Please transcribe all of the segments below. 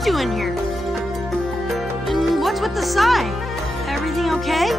you doing here? And what's with the sigh? Everything okay?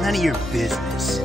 None of your business.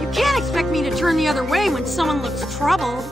You can't expect me to turn the other way when someone looks troubled.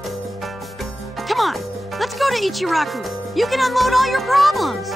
Come on, let's go to Ichiraku. You can unload all your problems.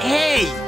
Hey!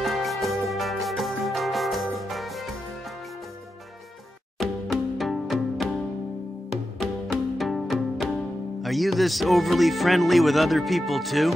You this overly friendly with other people too?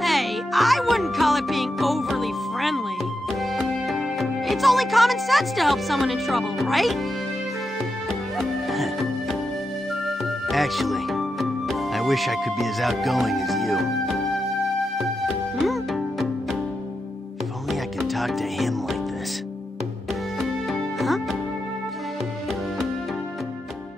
Hey, I wouldn't call it being overly friendly. It's only common sense to help someone in trouble, right? Actually, I wish I could be as outgoing as you. Hmm? If only I could talk to him like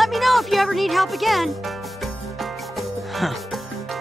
Let me know if you ever need help again.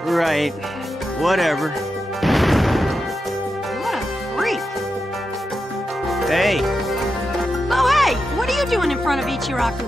Right. Whatever. What a freak. Hey, Oh, hey, what are you doing in front of Ichiraku?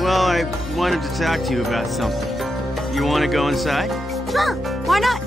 well, I wanted to talk to you about something. You want to go inside? Sure, why not?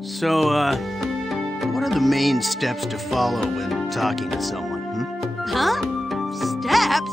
So, uh, what are the main steps to follow when talking to someone? Hmm? Huh? Steps?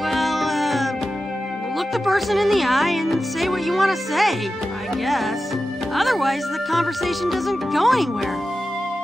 Well, uh, look the person in the eye and say what you want to say, I guess. Otherwise, the conversation doesn't go anywhere.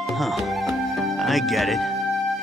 Huh. I get it.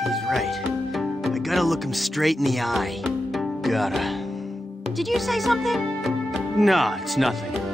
He's right. I gotta look him straight in the eye. Gotta. Did you say something? No, it's nothing.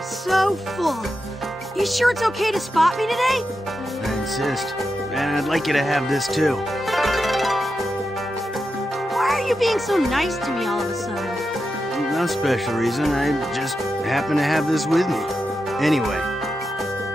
I am so full. You sure it's okay to spot me today? I insist. And I'd like you to have this too. Why are you being so nice to me all of a sudden? No special reason. I just happen to have this with me. Anyway,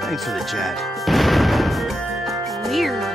thanks for the chat. Weird.